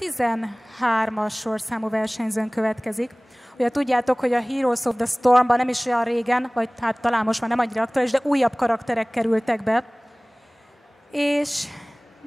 13-as sorszámú versenyzőn következik. Ugye tudjátok, hogy a Heroes of the Stormban nem is olyan régen, vagy hát talán most már nem annyira aktuális, de újabb karakterek kerültek be. És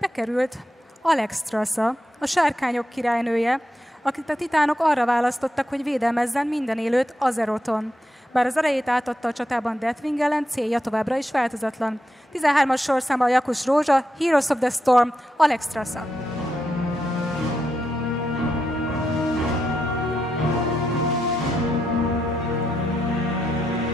bekerült Alex Strasza, a sárkányok királynője, akit a titánok arra választottak, hogy védelmezzen minden élőt Azeroton. Bár az erejét átadta a csatában Deathwing ellen, célja továbbra is változatlan. 13-as sorszámban Jakus Rózsa, Heroes of the Storm, Alex Strasza.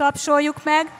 Tapsoljuk meg.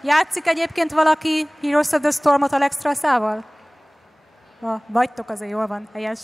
Játszik egyébként valaki Heroes of the Stormot Alex Strasszával? Ha vagytok, azért jól van, helyes.